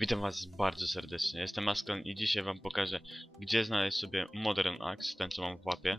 Witam was bardzo serdecznie, jestem Asklon i dzisiaj wam pokażę, gdzie znaleźć sobie Modern Axe, ten co mam w łapie.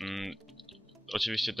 Mm, oczywiście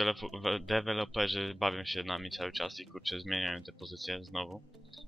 deweloperzy bawią się nami cały czas i kurczę zmieniają te pozycje znowu.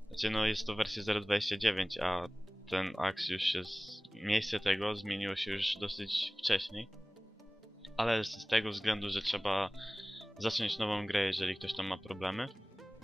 Znaczy no jest to wersja 0.29, a ten Axe już się, z... miejsce tego zmieniło się już dosyć wcześniej. Ale z tego względu, że trzeba zacząć nową grę, jeżeli ktoś tam ma problemy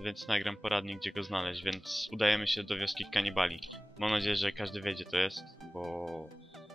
więc nagram poradnik, gdzie go znaleźć, więc udajemy się do wioski kanibali. Mam nadzieję, że każdy wie, gdzie to jest, bo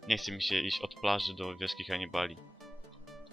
nie chce mi się iść od plaży do wioski kanibali.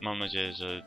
Mam nadzieję, że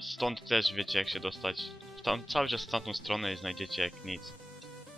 stąd też wiecie, jak się dostać. Tam, cały czas w tamtą stronę znajdziecie jak nic.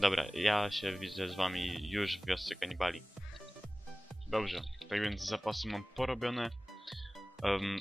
Dobra, ja się widzę z wami już w wiosce kanibali. Dobrze, tak więc zapasy mam porobione. Um,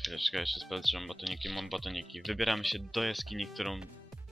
chwileczkę, jeszcze sprawdzę, czy mam batoniki. Mam batoniki. Wybieramy się do jaskini, którą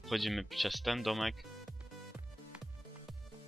Wchodzimy przez ten domek.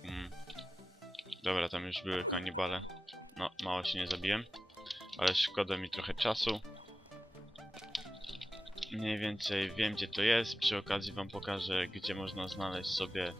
Mm. Dobra, tam już były kanibale. No, mało się nie zabiłem. Ale szkoda mi trochę czasu. Mniej więcej wiem gdzie to jest. Przy okazji wam pokażę gdzie można znaleźć sobie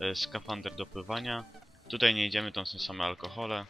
e, skafander do pływania. Tutaj nie idziemy, tam są same alkohole.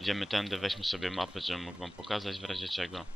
Idziemy tędy, weźmy sobie mapę, żebym mógł wam pokazać w razie czego.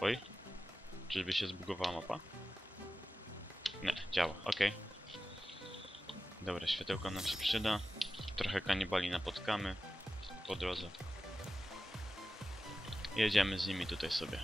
Oj. Czyżby się zbugowała mapa? Działa, ok. Dobra, światełko nam się przyda. Trochę kanibali napotkamy po drodze. Jedziemy z nimi tutaj sobie.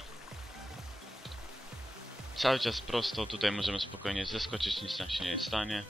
Cały czas prosto, tutaj możemy spokojnie zeskoczyć, nic nam się nie stanie.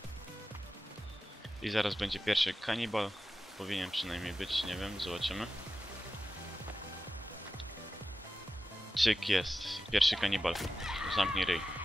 I zaraz będzie pierwszy kanibal. Powinien przynajmniej być, nie wiem, zobaczymy. Czyk jest, pierwszy kanibal. Zamknij ryj.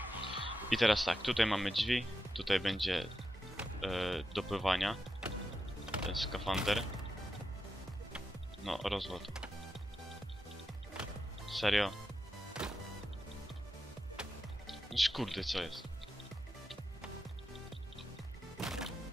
I teraz tak, tutaj mamy drzwi, tutaj będzie e, do pływania ten skafander. No, rozwód. Serio? Kurde, co jest?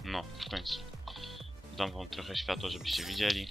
No, w końcu. Dam wam trochę światła, żebyście widzieli.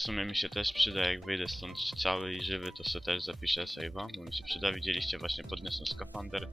W sumie mi się też przyda, jak wyjdę stąd cały i żywy, to sobie też zapiszę save'a, bo mi się przyda. Widzieliście, właśnie podniosłem skafander.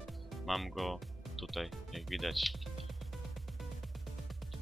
Mam go tutaj, jak widać.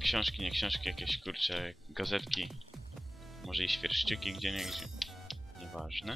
Książki, nie książki, jakieś kurcze gazetki. Może i świerszczyki gdzie nie gdzie. Nieważne.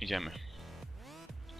Idziemy.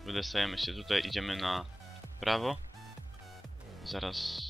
Wydostajemy się tutaj, idziemy na prawo. Zaraz...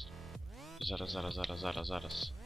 Zaraz, zaraz, zaraz, zaraz, zaraz.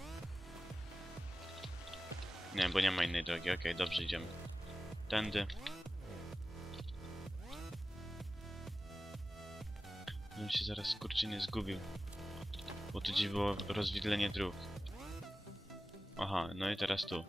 Nie, bo nie ma innej drogi. Okej, okay, dobrze, idziemy. Tędy. Bym się zaraz kurczę nie zgubił. Bo tu dziś było rozwidlenie dróg. Aha, no i teraz tu.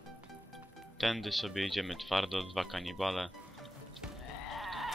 Tędy sobie idziemy twardo, dwa kanibale.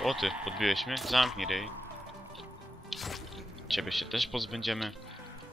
O ty, podbiłeś mnie? Zamknij ryj. Ciebie się też pozbędziemy.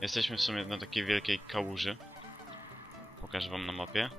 Jesteśmy w sumie na takiej wielkiej kałuży. Pokażę wam na mapie.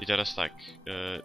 I teraz tak, yy,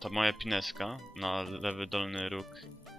ta moja pineska na lewy dolny róg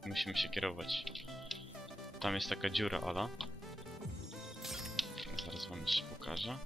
musimy się kierować. Tam jest taka dziura ala. Zaraz wam jeszcze pokażę.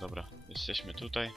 Dobra, jesteśmy tutaj.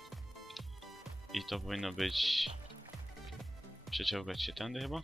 I to powinno być... Przeciągać się tędy chyba?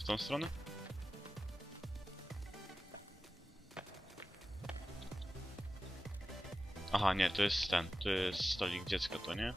W tą stronę? Aha, nie, to jest ten, to jest stolik dziecka, to nie?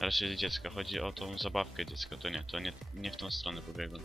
Raczej dziecka, chodzi o tą zabawkę dziecka, to nie, to nie, nie w tą stronę pobiegłem.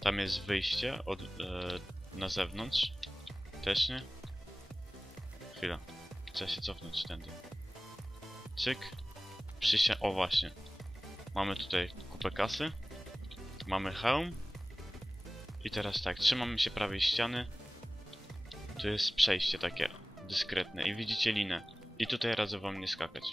Tam jest wyjście od, e, na zewnątrz. Też nie? Chwila. Trzeba się cofnąć tędy. Cyk. Przysia... O właśnie. Mamy tutaj kupę kasy. Mamy hełm. I teraz tak, trzymamy się prawej ściany. Tu jest przejście takie dyskretne i widzicie linę. I tutaj radzę wam nie skakać.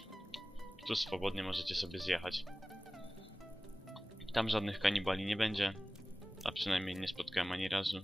Tu swobodnie możecie sobie zjechać. Tam żadnych kanibali nie będzie. A przynajmniej nie spotkałem ani razu.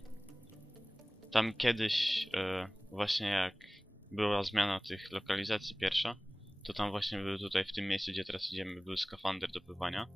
Tam kiedyś, e, właśnie jak była zmiana tych lokalizacji pierwsza, to tam właśnie był tutaj w tym miejscu, gdzie teraz idziemy, był skafander do pływania.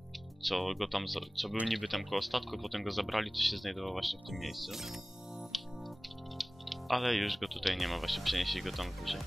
Co go tam, co był niby tam koło statku, potem go zabrali, to się znajdował właśnie w tym miejscu. Ale już go tutaj nie ma, właśnie przenieśli go tam wyżej.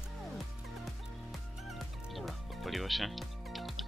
Dobra, odpaliło się.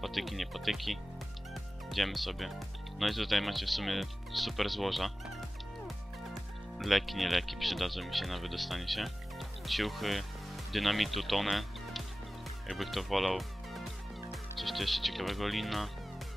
Patyki, nie patyki. Idziemy sobie. No i tutaj macie w sumie super złoża. Leki, nie leki, przydadzą mi się na wydostanie się. Ciuchy, dynamitu tonę. Jakby kto wolał. Coś tu jeszcze ciekawego, lina.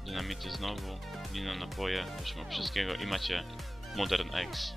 Dynamity znowu, lina, napoje, już mam wszystkiego i macie Modern X.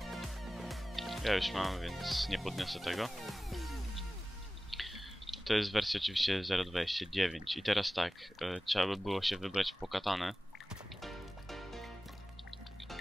Ja już mam, więc nie podniosę tego. To jest wersja oczywiście 0.29 i teraz tak, e, trzeba by było się wybrać po katanę.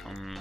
Um,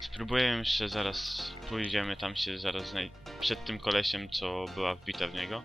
spróbuję jeszcze zaraz, pójdziemy tam się zaraz przed tym kolesiem, co była wbita w niego.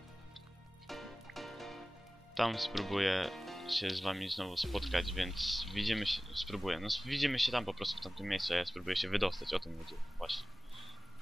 Tam spróbuję się z wami znowu spotkać, więc widzimy się, spróbuję, no widzimy się tam po prostu w tamtym miejscu, a ja spróbuję się wydostać, o tym chodzi właśnie.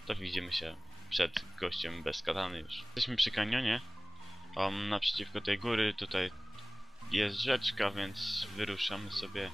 To widzimy się przed gościem bez katany już. Jesteśmy przy kanionie, um, naprzeciwko tej góry, tutaj jest rzeczka, więc wyruszamy sobie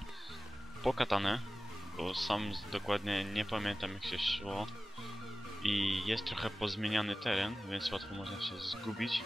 po katanę, bo sam dokładnie nie pamiętam jak się szło i jest trochę pozmieniany teren, więc łatwo można się zgubić,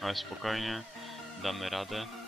ale spokojnie, damy radę.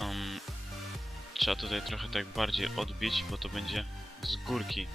Um, trzeba tutaj trochę tak bardziej odbić, bo to będzie z górki.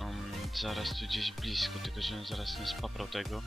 Um, zaraz tu gdzieś blisko, tylko żebym zaraz nie spaprał tego.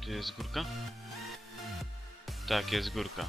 Tu jest górka? Tak, jest górka.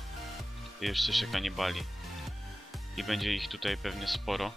I już słyszę kanibali. I będzie ich tutaj pewnie sporo.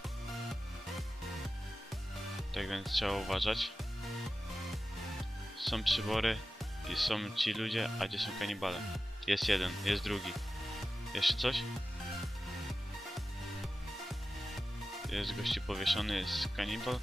Tak więc trzeba uważać. Są przybory i są ci ludzie, a gdzie są kanibale? Jest jeden, jest drugi. Jeszcze coś? Jest gościu powieszony, jest kanibal.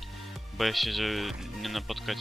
Boję się, żeby nie napotkać...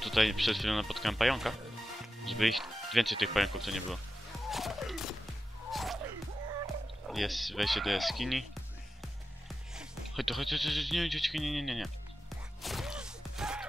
Tutaj przed chwilą napotkałem pająka. Żeby ich... Więcej tych pająków to nie było. Jest wejście do jaskini. Chodź tu, chodź, chodź, chodź, nie, nie, nie, nie, nie.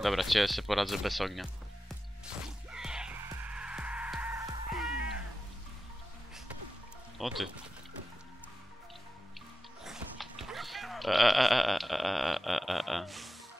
Dobra, cię sobie poradzę bez ognia. O ty. E e, e, e, e.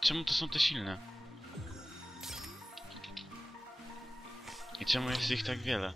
Czemu to są te silne? I czemu jest ich tak wiele?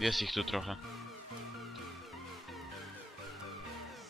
Jest ich tu trochę.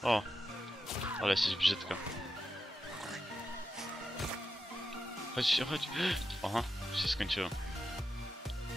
O! Ale jesteś brzydka. Chodź, chodź. Oha, się skończyło.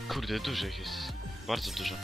Kurde, dużo ich jest. Bardzo dużo.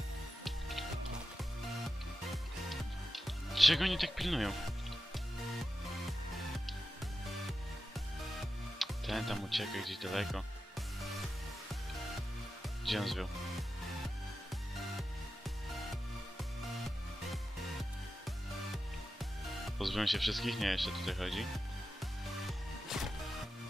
Czego oni tak pilnują? Ten tam ucieka gdzieś daleko. Gdzie on zwiał? Pozbyłem się wszystkich? Nie, jeszcze tutaj chodzi.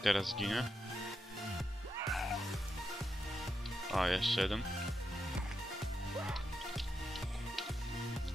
Teraz zginę. A, jeszcze jeden.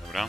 Dobra.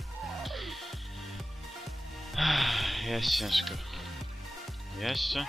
Jest ciężko. Jeszcze?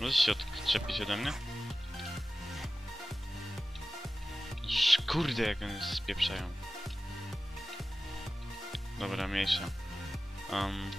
Możesz się odczepić ode mnie? Kurde, jak one spieprzają. Dobra, mniejsza. Um,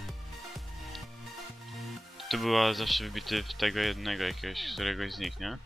tu była zawsze wybity w tego jednego jakiegoś, któregoś z nich, nie?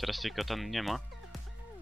Teraz tej katany nie ma.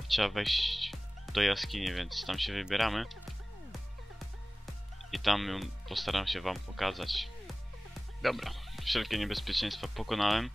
Trzeba wejść do jaskini, więc tam się wybieramy. I tam ją postaram się wam pokazać. Dobra, wszelkie niebezpieczeństwa pokonałem.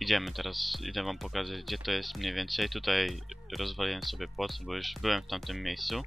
Idziemy teraz, idę wam pokazać gdzie to jest mniej więcej. Tutaj rozwaliłem sobie płoc, bo już byłem w tamtym miejscu.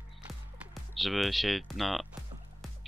Żeby się na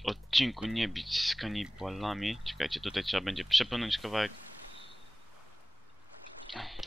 odcinku nie bić z kanibalami. Czekajcie, tutaj trzeba będzie przepłynąć kawałek.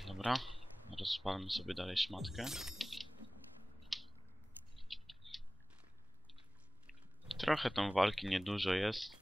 Dobra. Rozpalmy sobie dalej szmatkę. Trochę tam walki niedużo jest.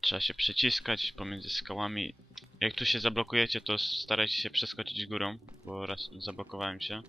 Trzeba się przyciskać pomiędzy skałami. Jak tu się zablokujecie, to starajcie się przeskoczyć górą, bo raz zablokowałem się.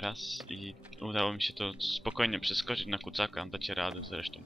Raz i udało mi się to spokojnie przeskoczyć na kucaka, dacie radę zresztą.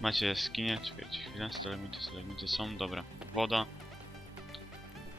Macie jaskinie, czekajcie chwilę, stalagmity, stalagmity są, dobra. Woda.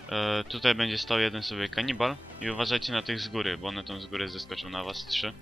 E, tutaj będzie stał jeden sobie kanibal i uważajcie na tych z góry, bo one tam z góry zeskoczą na was trzy.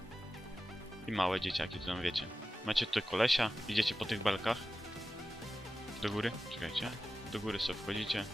I małe dzieciaki, to tam wiecie. Macie tutaj kolesia, idziecie po tych belkach. do góry, czekajcie. Do góry sobie wchodzicie.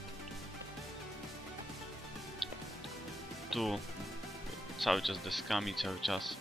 Tu cały czas deskami, cały czas.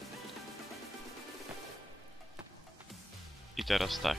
I teraz tak.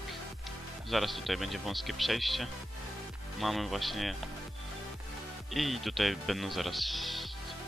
Zaraz tutaj będzie wąskie przejście. Mamy właśnie... I tutaj będą zaraz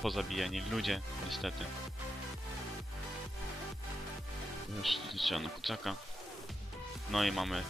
pozabijani ludzie, niestety. Już na kucaka. No i mamy...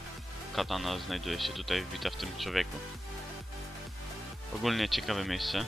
Katana znajduje się tutaj wbita w tym człowieku. Ogólnie ciekawe miejsce.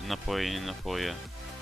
Napoje, nie napoje.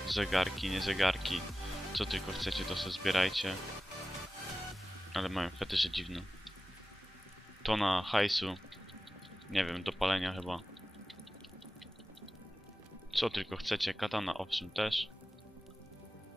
Zegarki, nie zegarki. Co tylko chcecie, to sobie zbierajcie. Ale mają fetysze dziwne. Tona hajsu. Nie wiem, do palenia chyba. Co tylko chcecie. Katana owszem też.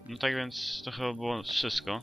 No tak więc to chyba było wszystko.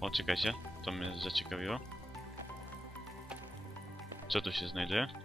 O, czekajcie. To mnie zaciekawiło. Co tu się znajduje?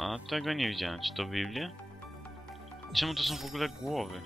A tego nie widziałem. Czy to Biblia? Czemu to są w ogóle głowy?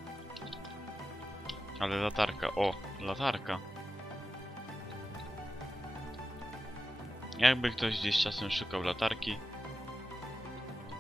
Ale latarka. O, latarka. Jakby ktoś gdzieś czasem szukał latarki,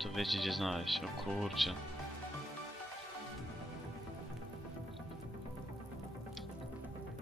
to wiecie gdzie znaleźć. O kurczę.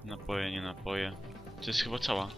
Napoje, nie napoje. To jest chyba cała.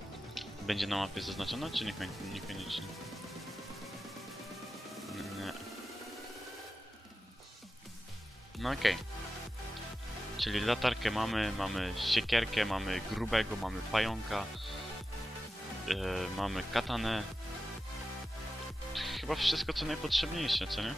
Będzie na mapie zaznaczona, czy niekoniecznie? No okej. Czyli latarkę mamy, mamy siekierkę, mamy grubego, mamy pająka, yy, mamy katanę. Chyba wszystko co najpotrzebniejsze, co nie?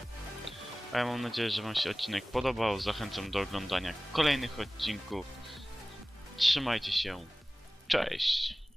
A ja mam nadzieję, że wam się odcinek podobał. Zachęcam do oglądania kolejnych odcinków. Trzymajcie się. Cześć!